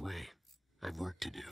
way. I've work to do.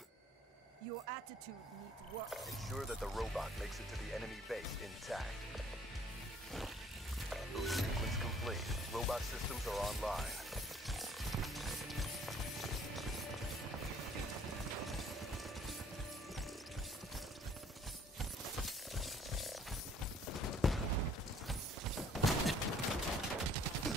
Your attitude needs work. Ensure that the robot makes it to the enemy base intact. Sequence complete. Robot systems are online.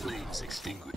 Flames extinguished.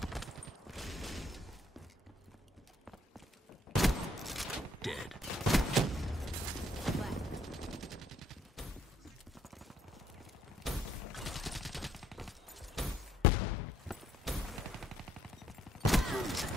Dead.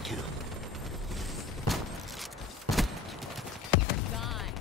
Kill. Gone.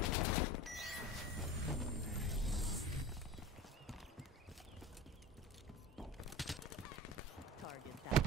Target that.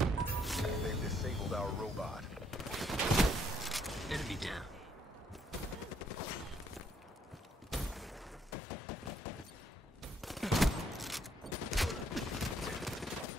They've disabled our robot. Enemy down.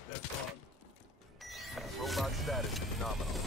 Left on. Robot status is nominal.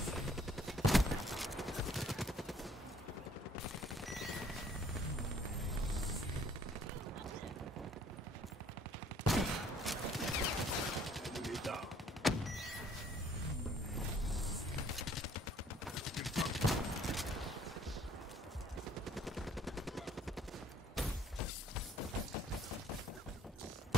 Enemy down.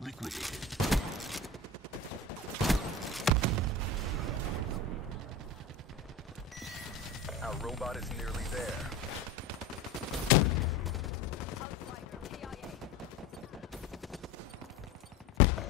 Liquidated. Robot is nearly there.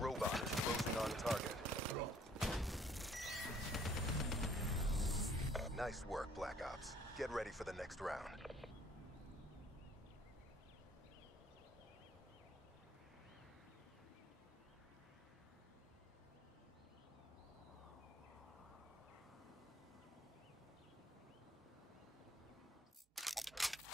Robot is closing on target. Nice work, Black Ops. Get ready for the next round.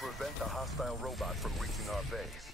Prevent the hostile robot from reaching our base.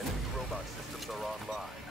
Enemy robot systems are online.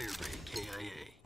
Firebreak KIA.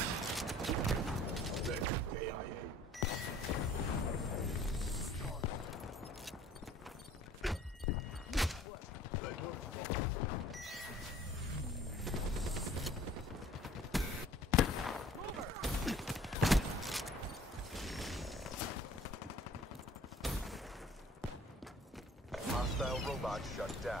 Hostile robot shut down.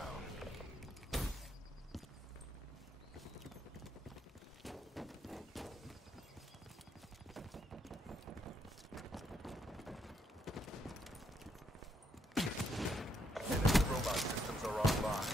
Enemy robot systems are online.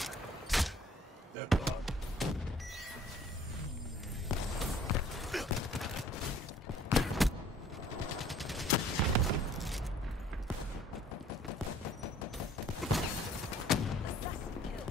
They're gone. Assassin kill.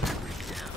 Battery down.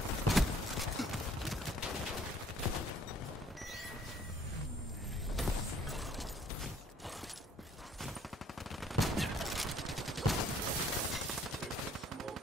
Smoke.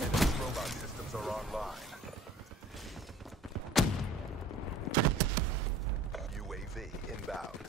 Enemy robot systems are online. UAV inbound.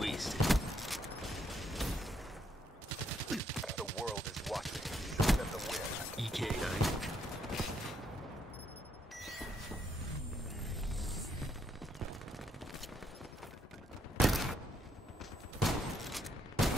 Wasted. The world is watching. Show them the win. EKI.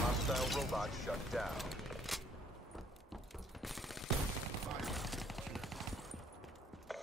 Hostile robot shut down.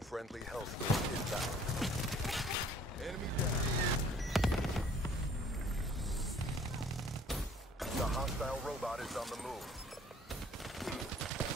Friendly Hellstorm inbound. Enemy down. The hostile robot is on the move.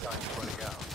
Time's running out.